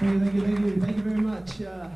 Thank you, thank you, thank you, thank you very much. Uh,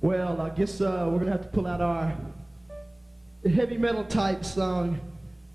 well, I guess uh, we're gonna have to pull out our heavy metal type song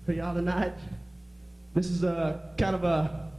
for y'all tonight. This is a kind of a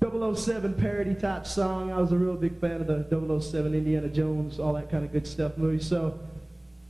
007 parody type song. I was a real big fan of the 007 Indiana Jones, all that kind of good stuff movie. So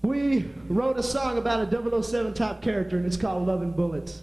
we wrote a song about a 007 type character, and it's called Love and Bullets.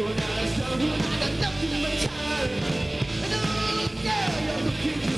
Oh, not not girl, you're looking good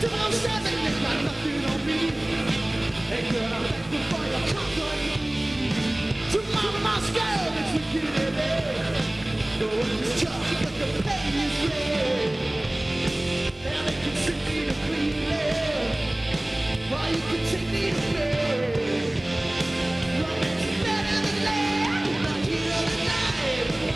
to those seven. It's not enough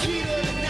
Cheetah